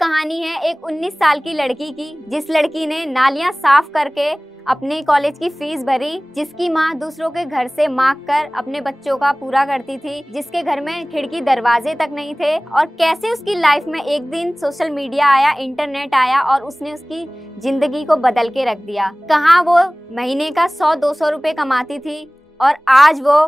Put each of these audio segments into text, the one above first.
कहानी है एक 19 साल की लड़की की, जिस लड़की ने नालियाँ साफ़ करके अपने कॉलेज की फ़ीस भरी, जिसकी माँ दूसरों के घर से मांग कर अपने बच्चों का पूरा करती थी, जिसके घर में खिड़की दरवाजे तक नहीं थे, और कैसे उसकी लाइफ में एक दिन सोशल मीडिया आया इंटरनेट आया, और उसने उसकी ज़िंदगी को बदल के रख दिया। कहाँ वो महीने का सौ दो सौ रुपये कमाती थी, और आज वो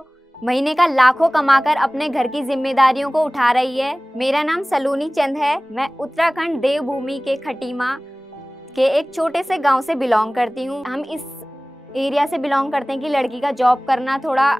महीने का लाखों कमाकर अपने घर की जिम्मेदारियों को उठा रही है। मेरा नाम सलोनी चंद है। मैं उत्तराखंड देवभूमि के खटीमा के एक छोटे से गाँव से बिलोंग करती हूँ। हम इस एरिया से बिलोंग करते हैं कि लड़की का जॉब करना थोड़ा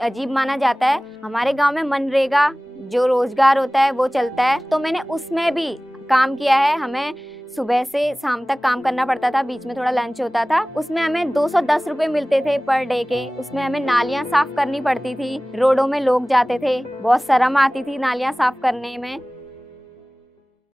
अजीब माना जाता है। हमारे गाँव में मनरेगा जो रोज़गार होता है, वो चलता है। तो मैंने उसमें भी काम किया है, हमें सुबह से शाम तक काम करना पड़ता था, बीच में थोड़ा लंच होता था। उसमें हमें दो सौ दस मिलते थे पर डे के। उसमें हमें नालियाँ साफ़ करनी पड़ती थी। रोडों में लोग जाते थे, बहुत शर्म आती थी नालियाँ साफ़ करने में।